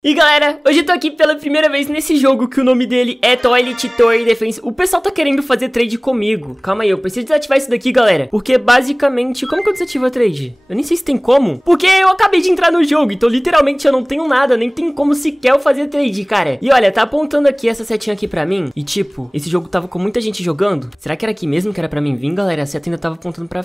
E galera, hoje eu tô aqui pela primeira vez nesse jogo que o nome dele é Toilet Toy Defense. O pessoal tá querendo fazer trade comigo. Calma aí, eu preciso desativar isso daqui, galera. Porque basicamente, como que eu desativo a trade? Eu nem sei se tem como. Porque eu acabei de entrar no jogo, então literalmente eu não tenho nada Nem tem como sequer fazer trade, cara. E olha, tá apontando aqui essa setinha aqui pra mim. E tipo, esse jogo tava com muita gente jogando. Será que era aqui mesmo que era pra mim vir, galera? A seta ainda tava apontando pra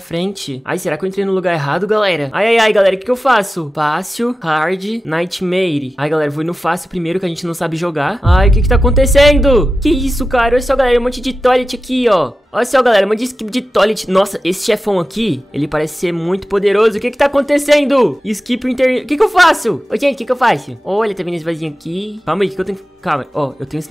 frente. Ai, será que eu entrei no lugar errado, galera? Ai, ai, ai, galera, o que, que eu faço? Fácil, hard, nightmare. Ai, galera galera, vou no fácil primeiro que a gente não sabe jogar. Ai, o que que tá acontecendo? Que isso, cara? Olha só, galera, um monte de toilet aqui, ó. Olha só, galera, um monte de skip de toilet. Nossa, esse chefão aqui, ele parece ser muito poderoso. O que que tá acontecendo? Skip inter... O que que eu faço? Ô, gente, o que que eu faço? Olha, tá vendo esse vasinho aqui? Calma aí, o que, que eu tenho... Calma, ó, eu tenho esse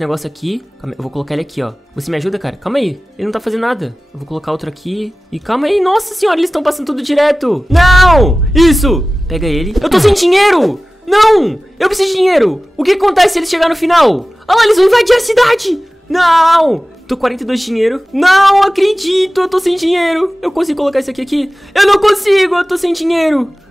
negócio aqui. Calma aí, eu vou colocar ele aqui, ó. Você me ajuda, cara? Calma aí, ele não tá fazendo nada. Eu vou colocar outro aqui. E calma aí, nossa senhora, eles estão passando tudo direto. Não! Isso! Pega ele. Eu tô sem dinheiro! Não! Eu preciso de dinheiro! O que acontece se eles chegarem no final? Ah lá, eles vão invadir a cidade! Não! Tô 42 de dinheiro. Não acredito, eu tô sem dinheiro. Eu consigo colocar isso aqui aqui? Eu não consigo, eu tô sem dinheiro.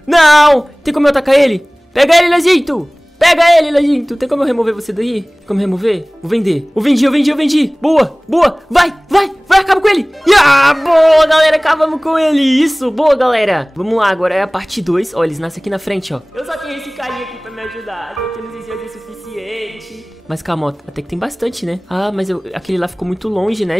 Não! Tem como eu atacar ele? Pega ele, Lazito! Pega ele, Laginto. Tem como eu remover você daí? Tem como remover? Vou vender. Eu vendi, eu vendi, eu vendi. Boa, boa. Vai, vai, vai, acaba com ele. Ah, boa, galera. Acabamos com ele. Isso, boa, galera. Vamos lá, agora é a parte 2. Ó, eles nascem aqui na frente, ó. Eu só tenho esse carinha aqui pra me ajudar. Eu não sei se é suficiente. Mas calma, ó, até que tem bastante, né? Ah, mas eu, aquele lá ficou muito longe, né,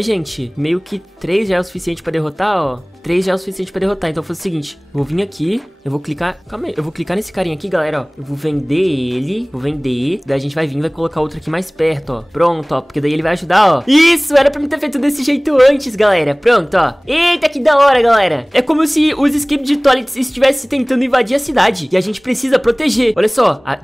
gente? Meio que 3 já é o suficiente pra derrotar, ó. 3 já é o suficiente pra derrotar. Então eu vou fazer o seguinte. Eu vou vir aqui. Eu vou clicar... Calma aí. Eu vou clicar nesse carinha aqui, galera, ó. Eu vou vender ele. Vou vender. Daí a gente vai vir e vai colocar outro aqui mais perto, ó. Pronto, ó. Porque daí ele vai ajudar, ó. Isso! Era pra me ter feito desse jeito antes, galera. Pronto, ó. Eita, que da hora, galera. É como se os skip de toilets estivessem tentando invadir a cidade. E a gente precisa proteger. Olha só. A,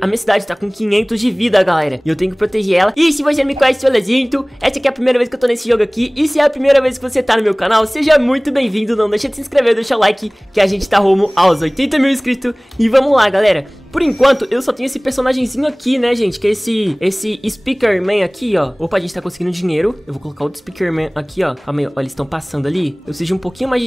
a minha cidade tá com 500 de vida, galera. E eu tenho que proteger ela. E se você não me conhece, eu Lezinto. Essa aqui é a primeira vez que eu tô nesse jogo aqui. E se é a primeira vez que você tá no meu canal, seja muito bem-vindo não deixa de se inscrever, deixa o like, que a gente tá rumo aos 80 mil inscritos. E vamos lá, galera. Por enquanto, eu só tenho esse personagemzinho aqui, né, gente? Que é esse, esse Speakerman aqui, ó. Opa, a gente tá conseguindo dinheiro. Eu vou colocar outro Speakerman aqui, ó. Calma aí, ó. Eles estão passando ali. Eu preciso de um pouquinho mais de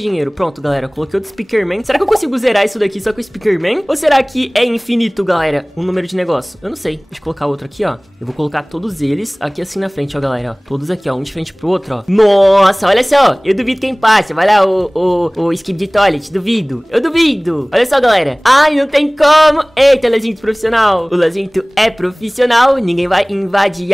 dinheiro. Pronto, galera. Coloquei outro Speakerman. Será que eu consigo zerar isso daqui só com o Speakerman? Ou será que é infinito, galera, o número de negócio? Eu não sei. Deixa eu colocar outro aqui, ó. Eu vou colocar todos eles aqui assim na frente, ó, galera. Todos aqui, ó. Um de frente pro outro, ó. Nossa, olha só. Eu duvido quem passa. Vai lá, o, o, o skip de toilet. Duvido. Eu duvido. Olha só, galera. Ai, não tem como. Eita, legend profissional. O Lazinto é profissional, ninguém vai invadir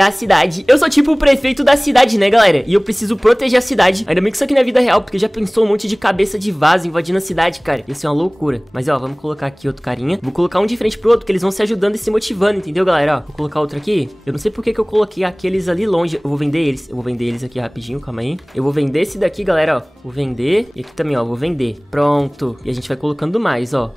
a cidade. Eu sou tipo o prefeito da cidade, né, galera? E eu preciso proteger a cidade. Ainda bem que isso aqui não é vida real, porque já pensou um monte de cabeça de vaso invadindo a cidade, cara. Isso é uma loucura. Mas, ó, vamos colocar aqui outro carinha. Vou colocar um de frente pro outro, que eles vão se ajudando e se motivando, entendeu, galera? Ó, vou colocar outro aqui. Eu não sei por que, que eu coloquei aqueles ali longe. Eu vou vender eles. Eu vou vender eles aqui rapidinho, calma aí. Eu vou vender esse daqui, galera, ó. Vou vender. E aqui também, ó, vou vender. Pronto. E a gente vai colocando mais, ó.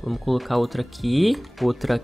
Vamos colocar outro aqui. Outro aqui.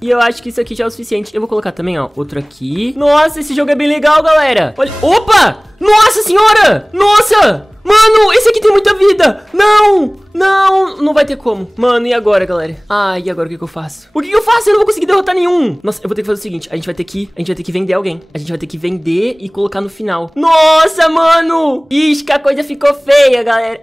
E eu acho que isso aqui já é o suficiente. Eu vou colocar também, ó, outro aqui. Nossa, esse jogo é bem legal, galera. Olha, opa! Nossa senhora! Nossa! Mano, esse aqui tem muita vida. Não! Não, não vai ter como. Mano, e agora, galera? Ah, e agora o que, que eu faço? O que, que eu faço? Eu não vou conseguir derrotar nenhum. Nossa, eu vou ter que fazer o seguinte. A gente vai ter que... A gente vai ter que vender alguém. A gente vai ter que vender e colocar no final. Nossa, mano! Ixi, que a coisa ficou feia, galera.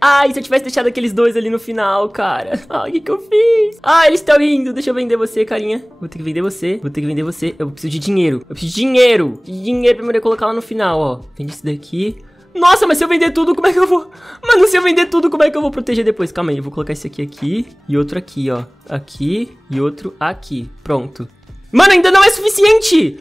Ai, se eu tivesse deixado aqueles dois ali no final, cara. Ai, o que, que eu fiz? Ah, eles estão indo. Deixa eu vender você, carinha. Vou ter que vender você. Vou ter que vender você. Eu preciso de dinheiro. Eu preciso de dinheiro. De dinheiro pra poder colocar lá no final, ó. Vende isso daqui. Nossa, mas se eu vender tudo, como é que eu vou... Mano, se eu vender tudo, como é que eu vou proteger depois? Calma aí, eu vou colocar esse aqui aqui e outro aqui, ó. Aqui e outro aqui. Pronto. Mano, ainda não é suficiente!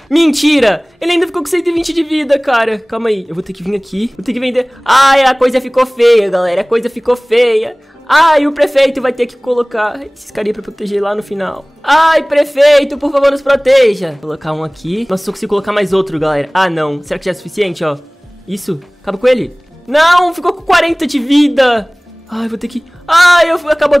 Mentira! Ele ainda ficou com 120 de vida, cara. Calma aí, eu vou ter que vir aqui. Vou ter que vender... Ai, a coisa ficou feia, galera. A coisa ficou feia. Ai, o prefeito vai ter que colocar esses carinha pra proteger lá no final. Ai, prefeito, por favor, nos proteja. Vou colocar um aqui. Nossa, eu consigo colocar mais outro, galera. Ah, não. Será que já é suficiente, ó? Isso, acaba com ele. Não, ficou com 40 de vida. Ai, vou ter que... Ai, eu acabou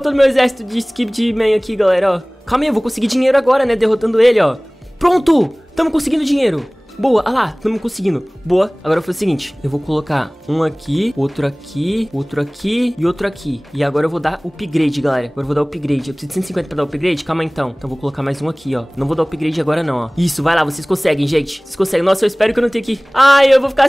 todo meu exército de skip de man aqui, galera, ó. Calma aí, eu vou conseguir dinheiro agora, né, derrotando ele, ó. Pronto, tamo conseguindo dinheiro. Boa, ah lá, estamos conseguindo. Boa. Agora foi o seguinte, eu vou colocar um aqui, outro aqui, outro aqui e outro aqui. E agora eu vou dar upgrade, galera. Agora eu vou dar upgrade. Eu preciso de 150 pra dar upgrade? Calma então. Então eu vou colocar mais um aqui, ó. Não vou dar upgrade agora não, ó. Isso, vai lá, vocês conseguem, gente. Vocês conseguem. Nossa, eu espero que eu não tenha que... Ai, eu vou ficar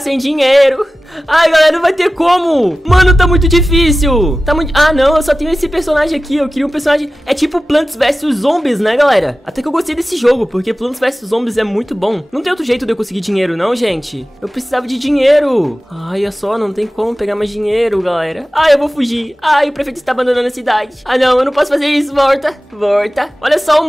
sem dinheiro. Ai, galera, não vai ter como. Mano, tá muito difícil. Tá muito... Ah, não, eu só tenho esse personagem aqui. Eu queria um personagem... É tipo Plants vs Zombies, né, galera? Até que eu gostei desse jogo, porque Plants vs Zombies é muito bom. Não tem outro jeito de eu conseguir dinheiro, não, gente. Eu precisava de dinheiro. Ai, é só, não tem como pegar mais dinheiro, galera. Ai, eu vou fugir. Ai, o prefeito está abandonando a cidade. Ah, não, eu não posso fazer isso. Volta, volta. Olha só um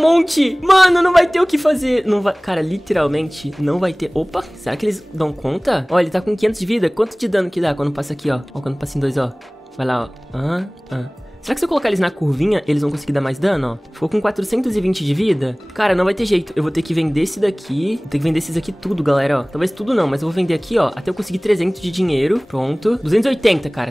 monte. Mano, não vai ter o que fazer. Não vai... Cara, literalmente, não vai ter... Opa, será que eles dão conta? Olha, ele tá com 500 de vida. Quanto de dano que dá quando passa aqui, ó? Ó, quando passa em dois, ó. Vai lá, ó. Ah, ah. Será que se eu colocar eles na curvinha, eles vão conseguir dar mais dano, ó? Ficou com 420 de vida? Cara, não vai ter jeito. Eu vou ter que vender esse daqui. Vou ter que vender esses aqui tudo, galera, ó. Talvez tudo não, mas eu vou vender aqui, ó. Até eu conseguir 300 de dinheiro. Pronto. 280, cara.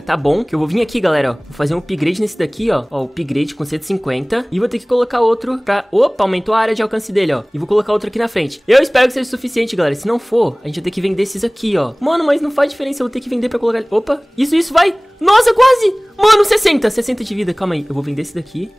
Tá bom. Que eu vou vir aqui, galera, ó. Vou fazer um upgrade nesse daqui, ó. Ó, upgrade com 150. E vou ter que colocar outro pra... Opa, aumentou a área de alcance dele, ó. E vou colocar outro aqui na frente. Eu espero que seja suficiente, galera. Se não for, a gente vai ter que vender esses aqui, ó. Mano, mas não faz diferença. Eu vou ter que vender pra colocar... Opa, isso, isso, vai. Nossa, quase. Mano, 60. 60 de vida. Calma aí. Eu vou vender esse daqui.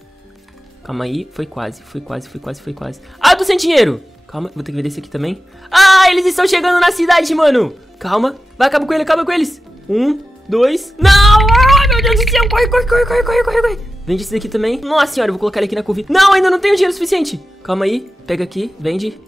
Calma aí. Foi quase, foi quase, foi quase, foi quase. Ah, tô sem dinheiro. Calma, vou ter que vender esse aqui também. Ah, eles estão chegando na cidade, mano. Calma. Vai, acaba com ele, acaba com eles. Um, dois. Não! Ai, meu Deus do céu. Corre, corre, corre, corre, corre, corre, corre. Vende esse daqui também. Nossa senhora, eu vou colocar ele aqui na curva. Não, ainda não tenho dinheiro suficiente. Calma aí. Pega aqui, vende.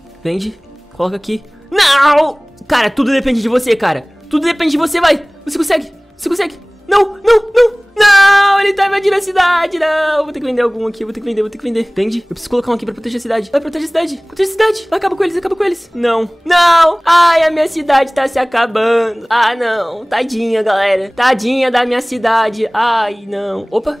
Vende. Coloca aqui. Não! Cara, tudo depende de você, cara. Tudo depende de você, vai. Você consegue. Você consegue. Não, não, não. Não, ele tá invadindo a cidade, não. Vou ter que vender algum aqui, vou ter que vender, vou ter que vender. Vende. Eu preciso colocar um aqui pra proteger a cidade. Vai, protege a cidade. Protege a cidade. Vai, acaba com eles, acaba com eles. Não. Não. Ai, a minha cidade tá se acabando. Ah, não. Tadinha, galera. Tadinha da minha cidade. Ai, não. Opa.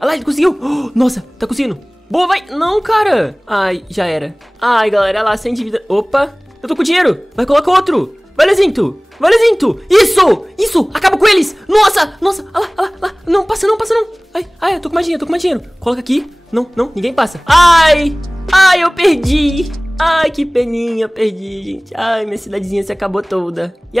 Olha lá, ele conseguiu. Oh, nossa, tá conseguindo. Boa, vai. Não, cara. Ai, já era. Ai, galera, olha lá, sem dívida. Opa. Eu tô com dinheiro. Vai, coloca outro. Vai, Lezinto. Valezinto! Isso! Isso! Acaba com eles! Nossa! Nossa! Ah lá, ah lá, ah lá. Não, passa não, passa não! Ai, ai, eu tô com mais dinheiro, tô com mais dinheiro. Coloca aqui. Não, não, ninguém passa. Ai! Ai, eu perdi! Ai, que peninha, perdi, gente. Ai, minha cidadezinha se acabou toda. E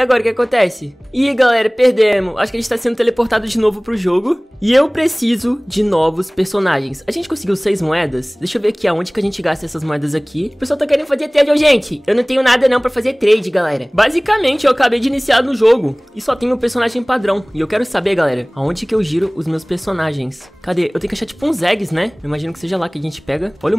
agora, o que acontece? Ih, galera, perdemos. Acho que a gente tá sendo teleportado de novo pro jogo. E eu preciso de novos personagens. A gente conseguiu seis moedas. Deixa eu ver aqui aonde que a gente gasta essas moedas aqui. O pessoal tá querendo fazer trade. gente, eu não tenho nada não pra fazer trade, galera. Basicamente, eu acabei de iniciar no jogo. E só tenho um personagem padrão. E eu quero saber, galera, aonde que eu giro os meus personagens. Cadê? Eu tenho que achar tipo uns eggs, né? Eu imagino que seja lá que a gente pega. Olha o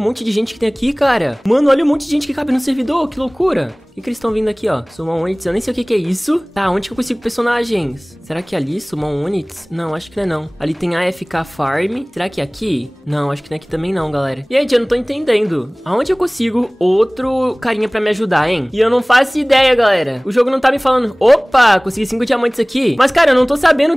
monte de gente que tem aqui, cara. Mano, olha o monte de gente que cabe no servidor, que loucura. O que, que eles estão vindo aqui, ó? Summon Units, eu nem sei o que, que é isso. Tá, onde que eu consigo personagens? Será que é ali, Summon Units? Não, acho que não é não. Ali tem AFK Farm. Será que é aqui? Não, acho que não é aqui também não, galera. E aí, eu não tô entendendo. Aonde eu consigo outro carinha pra me ajudar, hein? E eu não faço ideia, galera. O jogo não tá me falando, opa, consegui cinco diamantes aqui. Mas, cara, eu não tô sabendo o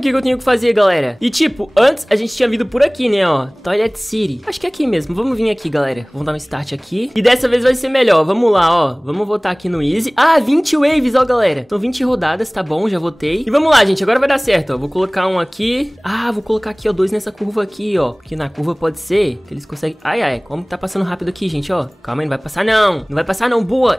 que, que eu tenho que fazer, galera. E, tipo, antes a gente tinha vindo por aqui, né, ó. Toilet City. Acho que é aqui mesmo. Vamos vir aqui, galera. Vamos dar um start aqui. E dessa vez vai ser melhor. Vamos lá, ó. Vamos votar aqui no Easy. Ah, 20 waves, ó, galera. Então 20 rodadas, tá bom, já votei. E vamos lá, gente, agora vai dar certo, ó. Vou colocar um aqui. Ah, vou colocar aqui, ó, dois nessa curva aqui, ó. Porque na curva pode ser que eles conseguem... Ai, ai, como tá passando rápido aqui, gente, ó. Calma aí, não vai passar não. Não vai passar não, boa.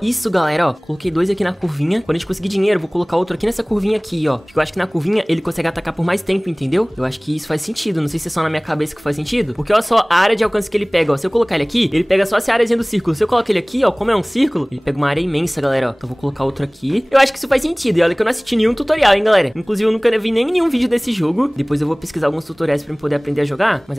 Isso, galera, ó. Coloquei dois aqui na curvinha. Quando a gente conseguir dinheiro, vou colocar outro aqui nessa curvinha aqui, ó. Porque eu acho que na curvinha ele consegue atacar por mais tempo, entendeu? Eu acho que isso faz sentido. Não sei se é só na minha cabeça que faz sentido. Porque olha só a área de alcance que ele pega, ó. Se eu colocar ele aqui, ele pega só essa áreazinha do círculo. Se eu colocar ele aqui, ó, como é um círculo, ele pega uma área imensa, galera, ó. Então vou colocar outro aqui. Eu acho que isso faz sentido. E olha que eu não assisti nenhum tutorial, hein, galera. Inclusive, eu nunca vi nem nenhum vídeo desse jogo. Depois eu vou pesquisar alguns tutoriais pra eu poder aprender a jogar. Mas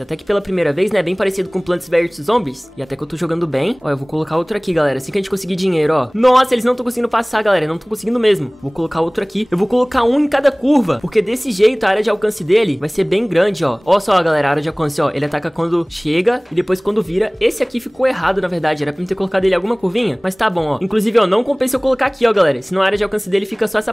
até que pela primeira vez, né, bem parecido com Plants vs Zombies. E até que eu tô jogando bem. Ó, eu vou colocar outro aqui, galera. Assim que a gente conseguir dinheiro, ó. Nossa, eles não estão conseguindo passar, galera. Não estão conseguindo mesmo. Vou colocar outro aqui. Eu vou colocar um em cada curva. Porque desse jeito, a área de alcance dele vai ser bem grande, ó. Ó só, galera, a área de alcance, ó. Ele ataca quando chega e depois quando vira. Esse aqui ficou errado, na verdade. Era pra eu ter colocado ele alguma curvinha. Mas tá bom, ó. Inclusive, ó, não compensa eu colocar aqui, ó, galera. Senão a área de alcance dele fica só essa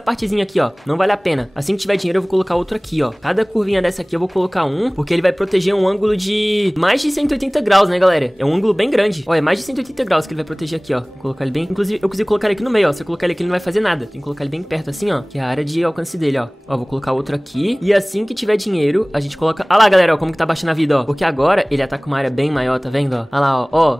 partezinha aqui, ó. Não vale a pena. Assim que tiver dinheiro, eu vou colocar outro aqui, ó. Cada curvinha dessa aqui eu vou colocar um, porque ele vai proteger um ângulo de mais de 180 graus, né, galera? É um ângulo bem grande. Ó, é mais de 180 graus que ele vai proteger aqui, ó. Vou colocar ele bem... Inclusive, eu consigo colocar ele aqui no meio, ó. Se eu colocar ele aqui, ele não vai fazer nada. Tem que colocar ele bem perto, assim, ó. Que é a área de alcance dele, ó. Ó, vou colocar outro aqui. E assim que tiver dinheiro, a gente coloca... Ah lá, galera, ó, como que tá baixando a vida, ó. Porque agora ele ataca uma área bem maior, tá vendo, ó? Ah lá, ó. Ó,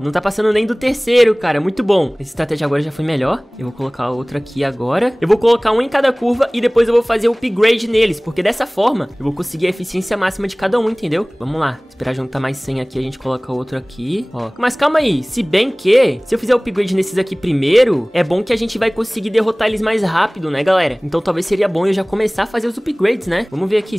não tá passando nem do terceiro, cara. Muito bom. Essa estratégia agora já foi melhor. Eu vou colocar outro aqui agora. Eu vou colocar um em cada curva e depois eu vou fazer o upgrade neles, porque dessa forma eu vou conseguir a eficiência máxima de cada um, entendeu? Vamos lá, esperar juntar mais 100 aqui, a gente coloca outro aqui, ó. Mas calma aí, se bem que, se eu fizer o upgrade nesses aqui primeiro, é bom que a gente vai conseguir derrotar eles mais rápido, né, galera? Então talvez seria bom eu já começar a fazer os upgrades, né? Vamos ver aqui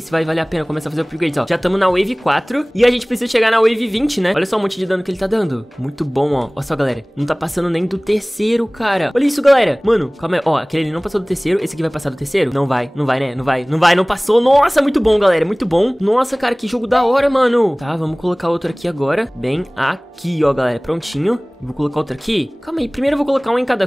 se vai valer a pena começar a fazer upgrades, ó. Já estamos na Wave 4 e a gente precisa chegar na Wave 20, né? Olha só o monte de dano que ele tá dando. Muito bom, ó. Olha só, galera. Não tá passando nem do terceiro, cara. Olha isso, galera. Mano, calma aí. Ó, aquele ali não passou do terceiro. Esse aqui vai passar do terceiro? Não vai, não vai, né? Não vai, não vai, não passou. Nossa, muito bom, galera. Muito bom. Nossa, cara, que jogo da hora, mano. Tá, vamos colocar outro aqui agora. Bem aqui, ó, galera. Prontinho. Vou colocar outro aqui. Calma aí. Primeiro eu vou colocar um em cada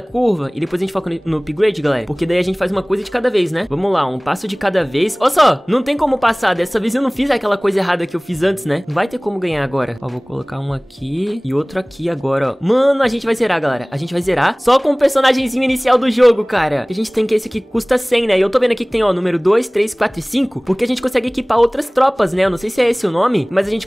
curva e depois a gente foca no upgrade, galera. Porque daí a gente faz uma coisa de cada vez, né? Vamos lá, um passo de cada vez. Olha só, não tem como passar. Dessa vez eu não fiz aquela coisa errada que eu fiz antes, né? Não vai ter como ganhar agora. Ó, vou colocar um aqui e outro aqui agora, ó. Mano, a gente vai zerar, galera. A gente vai zerar só com o personagemzinho inicial do jogo, cara. A gente tem que esse aqui custa 100, né? E eu tô vendo aqui que tem, ó, número 2, 3, 4 e 5. Porque a gente consegue equipar outras tropas, né? Eu não sei se é esse o nome, mas a gente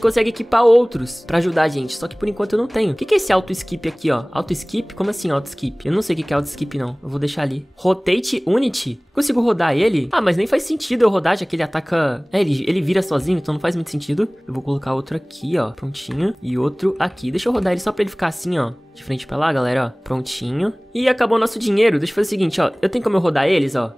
consegue equipar outros pra ajudar a gente. Só que por enquanto eu não tenho. O que, que é esse auto skip aqui, ó? Auto skip? Como assim auto skip? Eu não sei o que é auto skip, não. Eu vou deixar ali. Rotate Unity? Consigo rodar ele? Ah, mas nem faz sentido eu rodar, já que ele ataca... É, ele, ele vira sozinho, então não faz muito sentido. Eu vou colocar outro aqui, ó. Prontinho. E outro aqui. Deixa eu rodar ele só pra ele ficar assim, ó de frente pra lá, galera, ó. Prontinho. E acabou nosso dinheiro. Deixa eu fazer o seguinte, ó. Eu tenho como eu rodar eles, ó.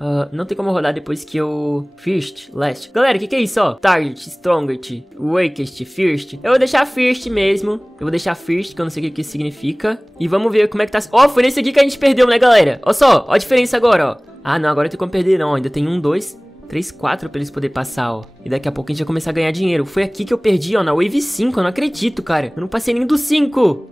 Uh, não tem como eu rodar depois que eu... First, last. Galera, o que que é isso, ó? Target, strongest, weakest, first. Eu vou deixar first mesmo. Eu vou deixar first, que eu não sei o que, que isso significa. E vamos ver como é que tá... Ó, oh, foi nesse aqui que a gente perdeu, né, galera? Ó só, ó a diferença agora, ó. Ah, não, agora tem como perder não. Ainda tem um, dois... 3, 4 pra eles poderem passar, ó. E daqui a pouco a gente vai começar a ganhar dinheiro. Foi aqui que eu perdi, ó, na Wave 5. Eu não acredito, cara. Eu não passei nem do 5.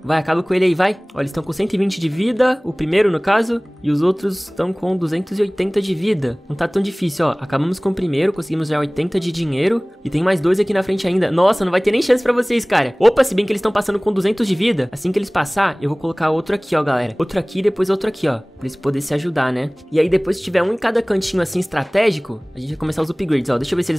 Vai, acaba com ele aí, vai. Ó, eles estão com 120 de vida. O primeiro, no caso. E os outros estão com 280 de vida. Não tá tão difícil, ó. Acabamos com o primeiro. Conseguimos já 80 de dinheiro. E tem mais dois aqui na frente ainda. Nossa, não vai ter nem chance pra vocês, cara. Opa, se bem que eles estão passando com 200 de vida. Assim que eles passar, eu vou colocar outro aqui, ó, galera. Outro aqui e depois outro aqui, ó. Pra eles poderem se ajudar, né? E aí depois, se tiver um em cada cantinho assim estratégico, a gente vai começar os upgrades, ó. Deixa eu ver se eles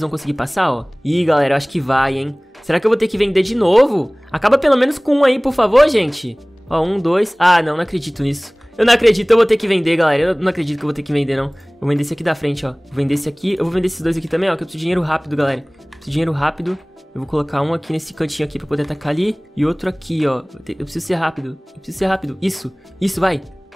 vão conseguir passar, ó. Ih, galera, acho que vai, hein. Será que eu vou ter que vender de novo? Acaba pelo menos com um aí, por favor, gente. Ó, um, dois. Ah, não, não acredito nisso. Eu não acredito, eu vou ter que vender, galera. Eu não acredito que eu vou ter que vender, não. Eu vou vender esse aqui da frente, ó. Vou vender esse aqui. Eu vou vender esses dois aqui também, ó. Que eu preciso de dinheiro rápido, galera. Preciso de dinheiro rápido. Eu vou colocar um aqui nesse cantinho aqui pra poder atacar ali. E outro aqui, ó. Eu preciso ser rápido. Eu preciso ser rápido. Isso. Isso, vai.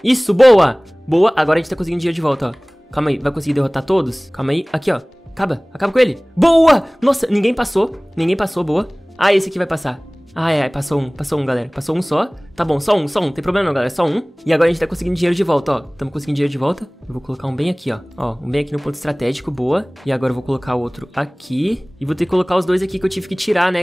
Isso, boa. Boa. Agora a gente tá conseguindo dinheiro de volta, ó. Calma aí. Vai conseguir derrotar todos? Calma aí. Aqui, ó. Acaba, acaba com ele. Boa! Nossa, ninguém passou. Ninguém passou, boa. Ah, esse aqui vai passar. Ah, é, passou um, passou um, galera. Passou um só. Tá bom, só um, só um. Tem problema não, galera, só um. E agora a gente tá conseguindo dinheiro de volta, ó. Tamo conseguindo dinheiro de volta. Eu vou colocar um bem aqui, ó. Ó, um bem aqui no ponto estratégico, boa. E agora eu vou colocar outro aqui. E vou ter que colocar os dois aqui que eu tive que tirar, né,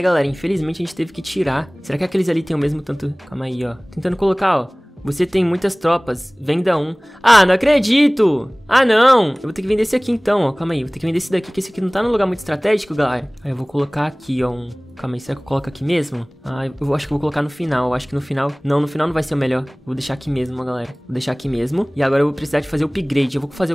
galera? Infelizmente a gente teve que tirar. Será que aqueles ali tem o mesmo tanto... Calma aí, ó. Tentando colocar, ó. Você tem muitas tropas, venda um. Ah, não acredito! Ah, não! Eu vou ter que vender esse aqui então, ó. Calma aí, vou ter que vender esse daqui, que esse aqui não tá num lugar muito estratégico, galera. Aí eu vou colocar aqui, ó, um... Calma aí, será que eu coloco aqui mesmo? Ah, eu acho que eu vou colocar no final. Eu acho que no final... Não, no final não vai ser o melhor. Vou deixar aqui mesmo, ó, galera. Vou deixar aqui mesmo. E agora eu vou precisar de fazer o upgrade. Eu vou fazer o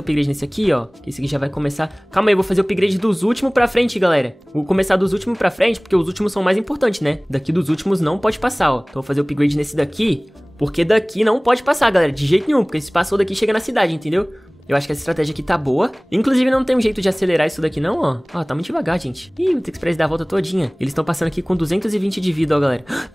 upgrade nesse aqui, ó. Esse aqui já vai começar... Calma aí, eu vou fazer o upgrade dos últimos pra frente, galera. Vou começar dos últimos pra frente, porque os últimos são mais importantes, né? Daqui dos últimos não pode passar, ó. Então eu vou fazer o upgrade nesse daqui. Porque daqui não pode passar, galera, de jeito nenhum, porque se passou daqui chega na cidade, entendeu? Eu acho que essa estratégia aqui tá boa. Inclusive, não tem um jeito de acelerar isso daqui, não, ó. Ó, tá muito devagar, gente. Ih, o Express dá a volta todinha. Eles estão passando aqui com 220 de vida, ó, galera.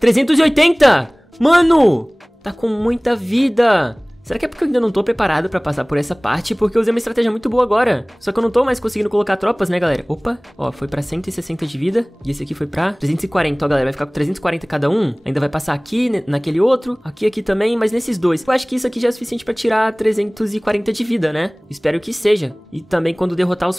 380! Mano! Tá com muita vida! Será que é porque eu ainda não tô preparado pra passar por essa parte? Porque eu usei uma estratégia muito boa agora. Só que eu não tô mais conseguindo colocar tropas, né, galera? Opa, ó, foi pra 160 de vida. E esse aqui foi pra 340, ó, galera. Vai ficar com 340 cada um. Ainda vai passar aqui, naquele outro. Aqui, aqui também, mas nesses dois. Eu acho que isso aqui já é suficiente pra tirar 340 de vida, né? Espero que seja. E também quando derrotar os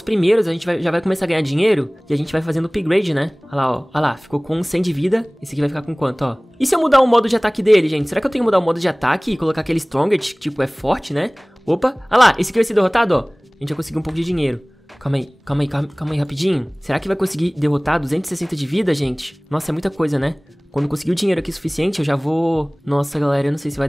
primeiros, a gente vai, já vai começar a ganhar dinheiro. E a gente vai fazendo upgrade, né? Olha lá, ó. Olha lá, ficou com 100 de vida. Esse aqui vai ficar com quanto, ó? E se eu mudar o modo de ataque dele, gente? Será que eu tenho que mudar o modo de ataque e colocar aquele Strongest, tipo é forte, né? Opa, olha lá, esse aqui vai ser derrotado, ó. A gente vai conseguir um pouco de dinheiro. Calma aí, calma aí, calma, calma aí, rapidinho. Será que vai conseguir derrotar 260 de vida, gente? Nossa, é muita coisa, né? Quando conseguir o dinheiro aqui suficiente, eu já vou... Nossa, galera, eu não sei se vai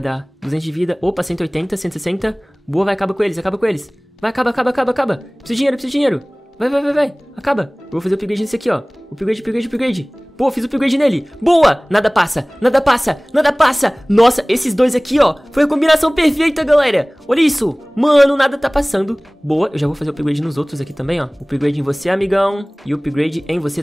dar. 200 de vida. Opa, 180, 160. Boa, vai, acaba com eles, acaba com eles. Vai, acaba, acaba, acaba, acaba. Preciso de dinheiro, preciso de dinheiro. Vai, vai, vai, vai. Acaba. Eu vou fazer o upgrade nesse aqui, ó. Upgrade, upgrade, upgrade. Boa, fiz upgrade nele. Boa! Nada passa, nada passa, nada passa. Nossa, esses dois aqui, ó. Foi a combinação perfeita, galera. Olha isso. Mano, nada tá passando. Boa, eu já vou fazer upgrade nos outros aqui também, ó. Upgrade em você, amigão. E upgrade em você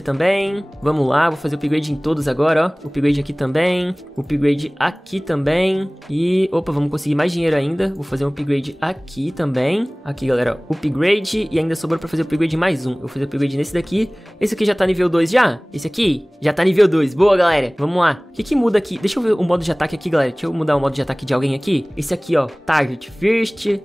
também. Vamos lá, vou fazer upgrade em todos agora, ó. Upgrade aqui também. Upgrade aqui também. E, opa, vamos conseguir mais dinheiro ainda. Vou fazer um upgrade aqui também. Aqui, galera, ó. Upgrade. E ainda sobrou pra fazer upgrade mais um. Eu vou fazer upgrade nesse daqui. Esse aqui já tá nível 2 já. Esse aqui tá nível 2. Boa, galera. Vamos lá. O que que muda aqui? Deixa eu ver o modo de ataque aqui, galera. Deixa eu mudar o modo de ataque de alguém aqui. Esse aqui, ó. Target First.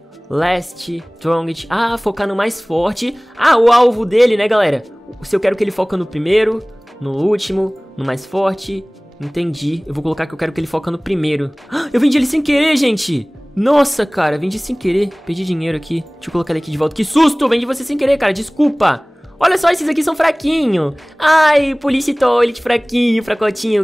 Last, Strongest. Ah, focar no mais forte. Ah, o alvo dele, né, galera? Se eu quero que ele foca no primeiro, no último, no mais forte. Entendi. Eu vou colocar que eu quero que ele foca no primeiro. Ah, eu vendi ele sem querer, gente. Nossa, cara, vendi sem querer. Perdi dinheiro aqui. Deixa eu colocar ele aqui de volta. Que susto! Vendi você sem querer, cara. Desculpa. Olha só, esses aqui são fraquinhos. Ai, Police Toilet, fraquinho, fracotinho,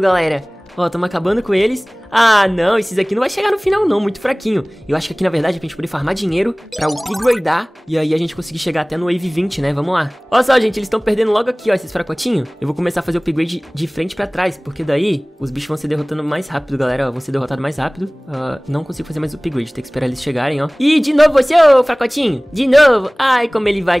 galera. Ó, tamo acabando com eles. Ah, não, esses aqui não vai chegar no final não, muito fraquinho. Eu acho que aqui, na verdade, é pra gente poder farmar dinheiro pra upgradear e aí a gente conseguir chegar até no Wave 20, né? Vamos lá. Olha só, gente, eles estão perdendo logo aqui, ó, esses fracotinhos. Eu vou começar a fazer o upgrade de frente pra trás, porque daí os bichos vão ser derrotando mais rápido, galera, ó, vão ser derrotados mais rápido. Uh, não consigo fazer mais upgrade, tem que esperar eles chegarem, ó. E de novo você, ô fracotinho, de novo. Ai, como ele vai,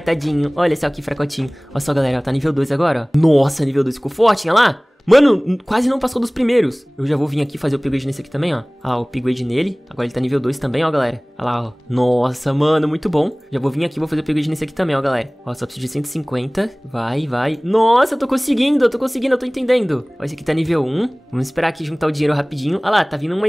tadinho. Olha só que fracotinho. Olha só, galera, ó, tá nível 2 agora, ó. Nossa, nível 2 ficou forte, olha lá. Mano, quase não passou dos primeiros. Eu já vou vir aqui fazer o upgrade nesse aqui também, ó. Ah, o upgrade nele. Agora ele tá nível 2 também, ó, galera. Olha lá, ó. Nossa, mano, muito bom. Já vou vir aqui vou fazer o upgrade nesse aqui também, ó, galera. Ó, só preciso de 150. Vai, vai. Nossa, eu tô conseguindo, eu tô conseguindo, eu tô entendendo. Ó, esse aqui tá nível 1. Vamos esperar aqui juntar o dinheiro rapidinho. Olha lá, tá vindo uma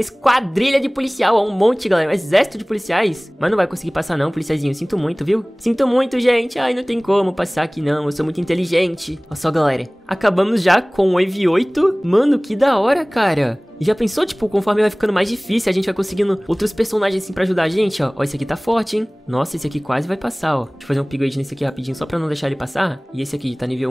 esquadrilha de policial, ó. Um monte, galera. Um exército de policiais. Mas não vai conseguir passar não, policiaizinho. Sinto muito, viu? Sinto muito, gente. Ai, não tem como passar aqui não. Eu sou muito inteligente. Ó só, galera. Acabamos já com o Wave 8. Mano, que da hora, cara. E já pensou, tipo, conforme vai ficando mais difícil, a gente vai conseguindo outros personagens assim pra ajudar a gente, ó. Ó, esse aqui tá forte, hein? Nossa, esse aqui quase vai passar, ó. Deixa eu fazer um upgrade nesse aqui rapidinho, só pra não deixar ele passar. E esse aqui tá nível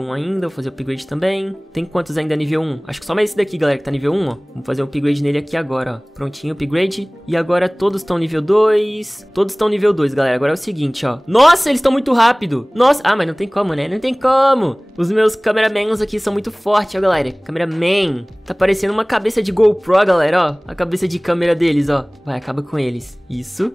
1 ainda, vou fazer o upgrade também. Tem quantos ainda nível 1? Acho que só mais esse daqui, galera, que tá nível 1, ó. Vamos fazer um upgrade nele aqui agora, ó. Prontinho, upgrade. E agora todos estão nível 2. Todos estão nível 2, galera. Agora é o seguinte, ó. Nossa, eles estão muito rápido. Nossa, ah, mas não tem como, né? Não tem como. Os meus cameramans aqui são muito fortes, ó, galera. Cameraman. Tá parecendo uma cabeça de GoPro, galera, ó a cabeça de câmera deles, ó. Vai, acaba com eles. Isso.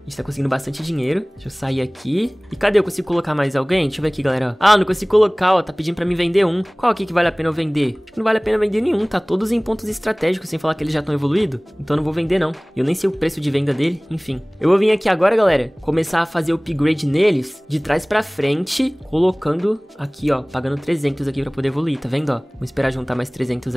A gente tá conseguindo bastante dinheiro. Deixa eu sair aqui. E cadê? Eu consigo colocar mais alguém? Deixa eu ver aqui, galera. Ah, não consigo colocar, ó. Tá pedindo pra mim vender um. Qual aqui que vale a pena eu vender? Acho que não vale a pena vender nenhum. Tá todos em pontos estratégicos, sem falar que eles já estão evoluídos. Então eu não vou vender, não. Eu nem sei o preço de venda dele. Enfim. Eu vou vir aqui agora, galera, começar a fazer o upgrade neles de trás pra frente, colocando aqui, ó, pagando 300 aqui pra poder evoluir, tá vendo, ó? Vamos esperar juntar mais 300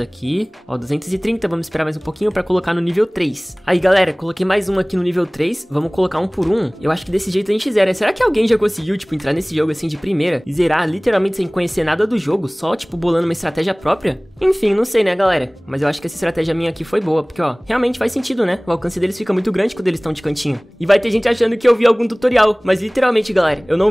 aqui. Ó, 230, vamos esperar mais um pouquinho pra colocar no nível 3. Aí, galera, coloquei mais um aqui no nível 3. Vamos colocar um por um. Eu acho que desse jeito a gente zera. Será que alguém já conseguiu, tipo, entrar nesse jogo assim de primeira e zerar literalmente sem conhecer nada do jogo, só, tipo, bolando uma estratégia própria? Enfim, não sei, né, galera? Mas eu acho que essa estratégia minha aqui foi boa, porque, ó, realmente faz sentido, né? O alcance deles fica muito grande quando eles estão de cantinho. E vai ter gente achando que eu vi algum tutorial, mas literalmente, galera, eu não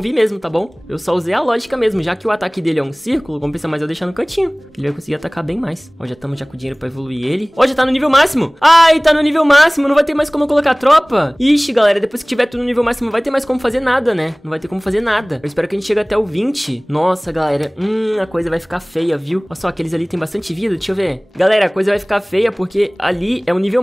vi mesmo, tá bom? Eu só usei a lógica mesmo, já que o ataque dele é um círculo, compensa mais eu deixar no cantinho. Ele vai conseguir atacar bem mais. Ó, já estamos já com dinheiro pra evoluir ele. Ó, já tá no nível máximo. Ai, tá no nível máximo, não vai ter mais como colocar tropa. Ixi, galera, depois que tiver tudo no nível máximo, vai ter mais como fazer nada, né? Não vai ter como fazer nada. Eu espero que a gente chegue até o 20. Nossa, galera. Hum, a coisa vai ficar feia, viu? Olha só, aqueles ali tem bastante vida. Deixa eu ver. Galera, a coisa vai ficar feia porque ali é o nível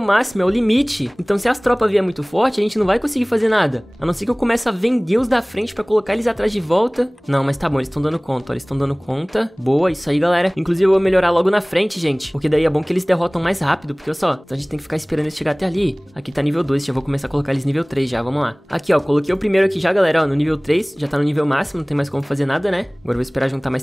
máximo, é o limite. Então, se as tropas vier muito forte, a gente não vai conseguir fazer nada. A não ser que eu comece a vender os da frente pra colocar eles atrás de volta. Não, mas tá bom, eles estão dando conta, ó. Eles estão dando conta. Boa, isso aí, galera. Inclusive, eu vou melhorar logo na frente, gente. Porque daí é bom que eles derrotam mais rápido. Porque, olha só, então a gente tem que ficar esperando eles chegar até ali. Aqui tá nível 2, já vou começar a colocar eles nível 3 já, vamos lá. Aqui, ó, coloquei o primeiro aqui já, galera, ó, no nível 3, já tá no nível máximo, não tem mais como fazer nada, né? Agora vou esperar juntar mais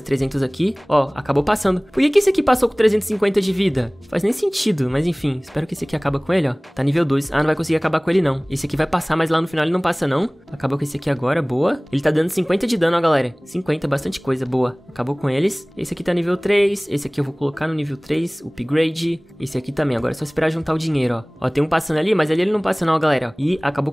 300 aqui. Ó, acabou passando. Por que que esse aqui passou com 350 de vida? Faz nem sentido, mas enfim, espero que esse aqui acabe com ele, ó. Tá nível 2. Ah, não vai conseguir acabar com ele, não. Esse aqui vai passar, mas lá no final ele não passa, não. Acabou com esse aqui agora, boa. Ele tá dando 50 de dano, ó, galera. 50, bastante coisa, boa. Acabou com eles. Esse aqui tá nível 3. Esse aqui eu vou colocar no nível 3, upgrade. Esse aqui também, agora é só esperar juntar o dinheiro, ó. Ó, tem um passando ali, mas ali ele não passa não, galera. E acabou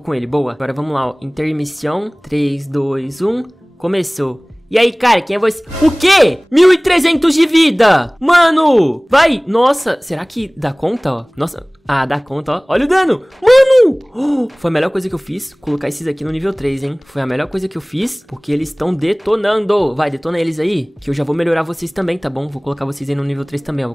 com ele, boa. Agora vamos lá, ó. Intermissão. 3, 2, 1. Começou. E aí, cara, quem é você? O quê? 1.300 de vida! Mano! Vai! Nossa, será que dá conta, ó? Nossa, Ah, dá conta, ó. Olha o dano. Mano! Oh, foi a melhor coisa que eu fiz, colocar esses aqui no nível 3, hein? Foi a melhor coisa que eu fiz, porque eles estão detonando. Vai, detona eles aí, que eu já vou melhorar vocês também, tá bom? Vou colocar vocês aí no nível 3 também, ó. Vou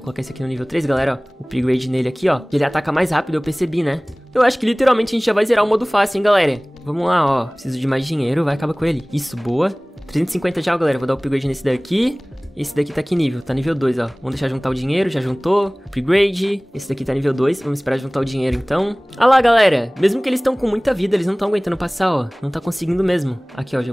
colocar esse aqui no nível 3, galera, ó. O upgrade nele aqui, ó. Ele ataca mais rápido, eu percebi, né? Eu acho que literalmente a gente já vai zerar o modo fácil, hein, galera? Vamos lá, ó. Preciso de mais dinheiro, vai acabar com ele. Isso, boa. 350 já, galera. Vou dar o upgrade nesse daqui. Esse daqui tá que nível? Tá nível 2, ó. Vamos deixar juntar o dinheiro, já juntou. Upgrade. Esse daqui tá nível 2. Vamos esperar juntar o dinheiro, então. Ah lá, galera. Mesmo que eles estão com muita vida, eles não estão aguentando passar, ó. Não tá conseguindo mesmo. Aqui, ó. Já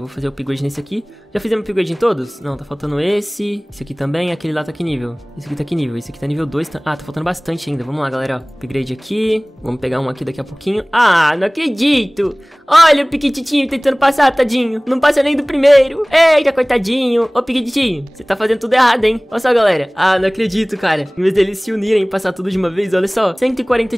vou fazer o upgrade nesse aqui. Já fizemos upgrade em todos? Não, tá faltando esse. Esse aqui também. Aquele lá tá que nível? Esse aqui tá que nível? Esse aqui tá nível 2. Tá... Ah, tá faltando bastante ainda. Vamos lá, galera, ó. Upgrade aqui. Vamos pegar um aqui daqui a pouquinho. Ah, não acredito. Olha o Piquititinho tentando passar, tadinho. Não passa nem do primeiro. Eita, coitadinho. Ô, Piquititinho, você tá fazendo tudo errado, hein? Olha só, galera. Ah, não acredito, cara. Em vez deles se unirem e passar tudo de uma vez, olha só. 140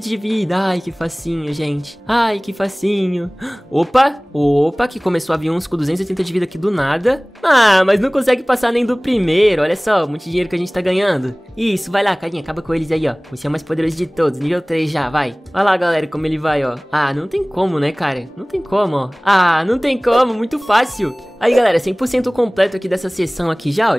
de vida. Ai, que facinho, gente. Ai, que facinho. Opa, opa, que começou a vir uns com 280 de vida aqui do nada. Ah, mas não consegue passar nem do primeiro. Olha só, muito dinheiro que a gente tá ganhando. Isso, vai lá, carinha, acaba com eles aí, ó. Você é o mais poderoso de todos. Nível 3 já, vai. Olha lá, galera, como ele vai, ó. Ah, não tem como, né, cara? Não tem como, ó. Ah, não tem como, muito fácil. Aí, galera, 100% completo aqui dessa sessão aqui já, ó.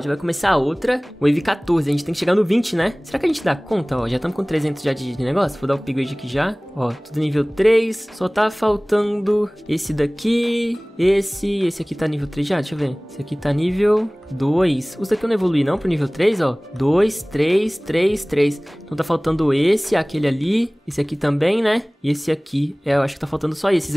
Já vai começar a outra. Wave 14, a gente tem que chegar no 20, né? Será que a gente dá conta, ó? Já estamos com 300 já de, de negócio. Vou dar o upgrade aqui já. Ó, tudo nível 3. Só tá faltando esse daqui, esse... Esse aqui tá nível 3 já, deixa eu ver. Esse aqui tá nível 2. Os daqui eu não evolui não pro nível 3, ó. 2, 3, 3, 3. Então tá faltando esse, aquele ali. Esse aqui também, né? E esse aqui. É, eu acho que tá faltando só esses,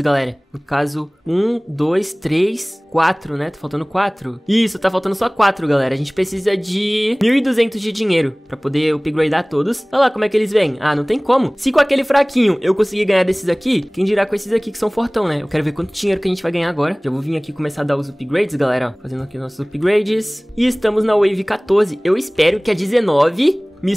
galera. No caso, 1, 2, 3, 4, né? Tá faltando 4. Isso, tá faltando só 4, galera. A gente precisa de 1.200 de dinheiro pra poder upgradear todos. Olha lá como é que eles vêm. Ah, não tem como. Se com aquele fraquinho eu conseguir ganhar desses aqui, quem dirá com esses aqui que são fortão, né? Eu quero ver quanto dinheiro que a gente vai ganhar agora. Já vou vir aqui começar a dar os upgrades, galera. Fazendo aqui nossos upgrades. E estamos na Wave 14. Eu espero que a 19 me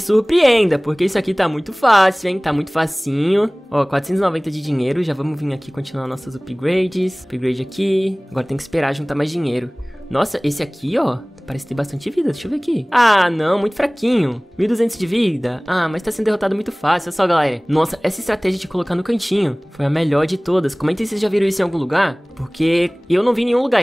surpreenda, porque isso aqui tá muito fácil, hein? Tá muito facinho. Ó, 490 de dinheiro, já vamos vir aqui continuar nossos upgrades. Upgrade aqui. Agora tem que esperar juntar mais dinheiro. Nossa, esse aqui, ó, parece ter bastante vida. Deixa eu ver aqui. Ah, não, muito fraquinho. 1200 de vida. Ah, mas tá sendo derrotado muito fácil. Olha só, galera. Nossa, essa estratégia de colocar no cantinho foi a melhor de todas. Comentem se vocês já viram isso em algum lugar, porque eu não vi em nenhum lugar,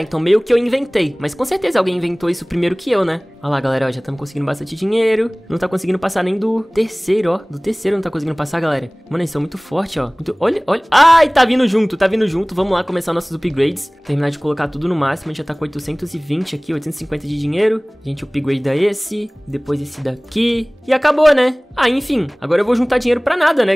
então meio que eu inventei. Mas com certeza alguém inventou isso primeiro que eu, né? Olha lá, galera, ó, já estamos conseguindo bastante dinheiro. Não tá conseguindo passar nem do terceiro, ó. Do terceiro não tá conseguindo passar, galera. Mano, eles são muito fortes, ó. Muito... Olha, olha. Ai, tá vindo junto, tá vindo junto. Vamos lá começar nossos upgrades. Terminar de colocar tudo no máximo. A gente já tá com 820 aqui, 850 de dinheiro. A gente upgrade esse, depois esse daqui. E acabou, né? Ah, enfim. Agora eu vou juntar dinheiro pra nada, né,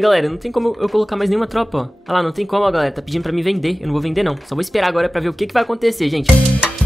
galera? Não tem como eu colocar mais nenhuma tropa, ó. Ah lá, não tem como, ó, galera. Tá pedindo pra me vender. Eu não vou vender, não. Só vou esperar agora pra ver o que, que vai acontecer, gente. já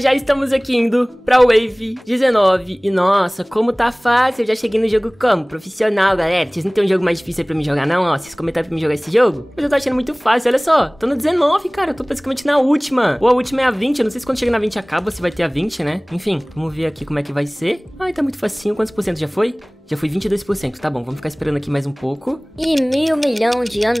estamos aqui indo pra Wave 19. E nossa, como tá fácil. Eu já cheguei no jogo como? Profissional, galera. Vocês não tem um jogo mais difícil pra me jogar, não? Ó, vocês comentaram pra me jogar esse jogo? Eu já tô achando muito fácil. Olha só, tô no 19, cara. Eu tô praticamente na última. Ou a última é a 20. Eu não sei se quando chega na 20 acaba, se vai ter a 20, né? Enfim, vamos ver aqui como é que vai ser. Ai, tá muito facinho. Quantos por cento já foi? Já foi 22%, tá bom, vamos ficar esperando aqui mais um pouco. E mil milhão de anos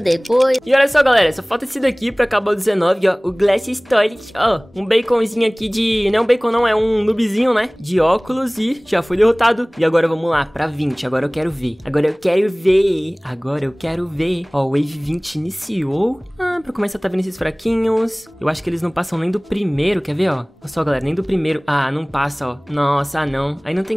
depois. E olha só, galera, só falta esse daqui pra acabar o 19, ó, o Glass Storage, ó, um baconzinho aqui de... Não é um bacon não, é um noobzinho, né, de óculos e já foi derrotado. E agora vamos lá, pra 20, agora eu quero ver. Agora eu quero ver, agora eu quero ver. Ó, Wave 20 iniciou. Ah, pra começar tá vendo esses fraquinhos. Eu acho que eles não passam nem do primeiro, quer ver, ó? Olha só, galera, nem do primeiro. Ah, não passa, ó. Nossa, não. Aí não tem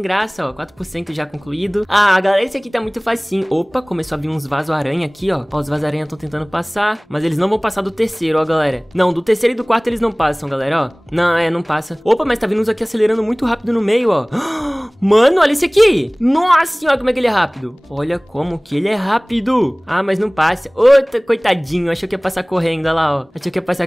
graça, ó, 4% já concluído. Ah, galera, esse aqui tá muito facinho. Opa, começou a vir uns vaso-aranha aqui, ó. Ó, os vaso-aranha estão tentando passar, mas eles não vão passar do terceiro, ó, galera. Não, do terceiro e do quarto eles não passam, galera, ó. Não, é, não passa. Opa, mas tá vindo uns aqui acelerando muito rápido no meio, ó. Mano, olha esse aqui. Nossa senhora, como é que ele é rápido. Olha como que ele é rápido. Ah, mas não passa. Outra, coitadinho. Achou que ia passar correndo, olha lá, ó. Achou que ia passar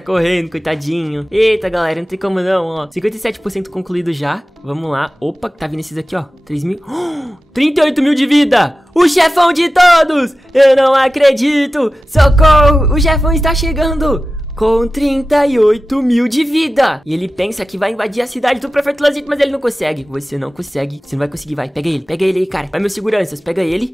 correndo, coitadinho. Eita, galera, não tem como não, ó. 57% concluído já. Vamos lá. Opa, tá vindo esses aqui, ó. 3 mil. 38 mil de vida. O chefão de todos. Eu não acredito. Socorro, o chefão está chegando. Com 38 mil de vida. E ele pensa que vai invadir a cidade do prefeito Lazito, mas ele não consegue. Você não consegue. Você não vai conseguir, vai. Pega ele, pega ele aí, cara. Vai, meus seguranças, pega ele.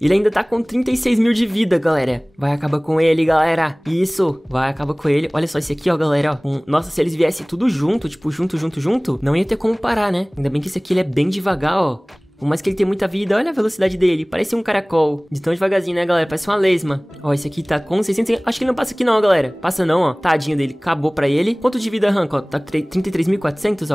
Ele ainda tá com 36 mil de vida, galera. Vai acabar com ele, galera. Isso, vai acabar com ele. Olha só esse aqui, ó, galera, ó. Nossa, se eles viessem tudo junto, tipo, junto, junto, junto, não ia ter como parar, né? Ainda bem que esse aqui ele é bem devagar, ó. Por mais que ele tenha muita vida, olha a velocidade dele. Parece um caracol. De tão devagarzinho, né, galera? Parece uma lesma. Ó, esse aqui tá com 600... Acho que ele não passa aqui não, galera. Passa não, ó. Tadinho dele. Acabou pra ele. Quanto de vida arranca, ó? Tá 33.400,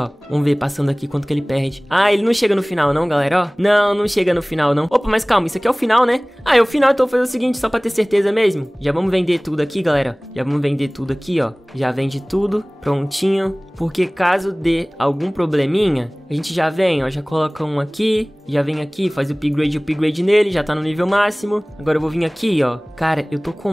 ó. Vamos ver, passando aqui, quanto que ele perde. Ah, ele não chega no final não, galera, ó. Não, não chega no final, não. Opa, mas calma. Isso aqui é o final, né? Ah, é o final, então vou fazer o seguinte, só pra ter certeza mesmo. Já vamos vender tudo aqui, galera. Já vamos vender tudo aqui, ó. Já vende tudo. Prontinho. Porque caso dê algum probleminha, a gente já vem, ó. Já coloca um aqui. Já vem aqui, faz o upgrade, upgrade nele, já tá no nível máximo. Agora eu vou vir aqui, ó. Cara, eu tô com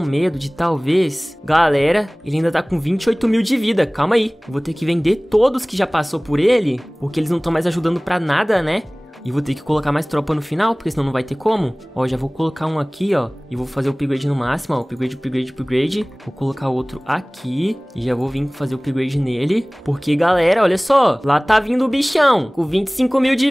medo de talvez... Galera, ele ainda tá com 28 mil de vida, calma aí. Eu vou ter que vender todos que já passou por ele, porque eles não estão mais ajudando pra nada, né? E vou ter que colocar mais tropa no final, porque senão não vai ter como. Ó, já vou colocar um aqui, ó. E vou fazer o upgrade no máximo, ó. Upgrade, upgrade, upgrade. Vou colocar outro aqui. E já vou vir fazer o upgrade nele. Porque, galera, olha só. Lá tá vindo o bichão. Com 25 mil de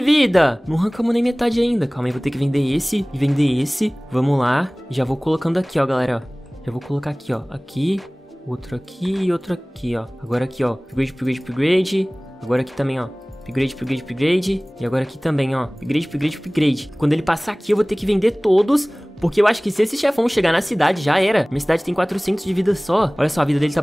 vida. Não arrancamos nem metade ainda. Calma aí, vou ter que vender esse e vender esse. Vamos lá. Já vou colocando aqui, ó, galera. Já vou colocar aqui, ó. Aqui. Outro aqui e outro aqui, ó. Agora aqui, ó. Upgrade, upgrade, upgrade. Agora aqui também, ó. Upgrade, upgrade, upgrade. E agora aqui também, ó. Upgrade, upgrade, upgrade. Quando ele passar aqui, eu vou ter que vender todos porque eu acho que se esse chefão chegar na cidade, já era. Minha cidade tem 400 de vida só. Olha só, a vida dele tá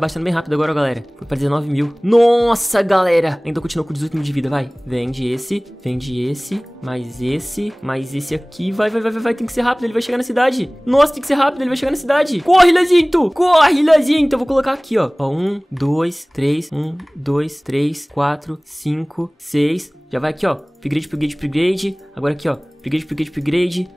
baixando bem rápido agora, galera. Foi pra 19 mil. Nossa, galera. Ainda continua com 18 mil de vida, vai. Vende esse, vende esse, mais esse, mais esse aqui. Vai, vai, vai, vai. Tem que ser rápido, ele vai chegar na cidade. Nossa, tem que ser rápido, ele vai chegar na cidade. Corre, Lazinto! Corre, Lazinto! Eu vou colocar aqui, ó. Ó, um, dois, três, um, dois, três, quatro, cinco, seis. Já vai aqui, ó. Upgrade, upgrade, upgrade. Agora aqui, ó. Upgrade, upgrade, upgrade.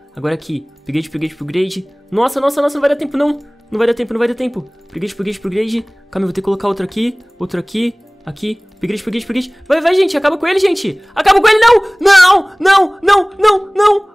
Agora aqui. Upgrade, upgrade, upgrade. Nossa, nossa, nossa, não vai dar tempo, não. Não vai dar tempo, não vai dar tempo. Upgrade, upgrade, upgrade. Calma, eu vou ter que colocar outro aqui. Outro aqui. Aqui. Upgrade, upgrade, upgrade. Vai, vai, gente. Acaba com ele, gente. Acaba com ele, não. Não, não, não, não, não.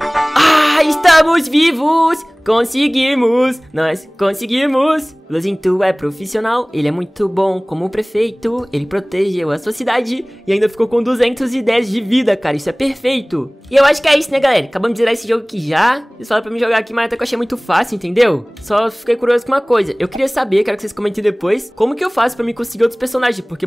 Ah, estamos vivos. Conseguimos! Nós conseguimos! Luzintu é profissional, ele é muito bom como prefeito, ele protegeu a sua cidade e ainda ficou com 210 de vida, cara, isso é perfeito! E eu acho que é isso, né, galera? Acabamos de zerar esse jogo aqui já, eles falaram pra mim jogar aqui, mas até que eu achei muito fácil, entendeu? Só fiquei curioso com uma coisa, eu queria saber, quero que vocês comentem depois, como que eu faço pra me conseguir outros personagens, porque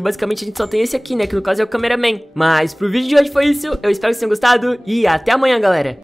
basicamente a gente só tem esse aqui, né, que no caso é o cameraman. Mas pro vídeo de hoje foi isso, eu espero que vocês tenham gostado e até amanhã, galera!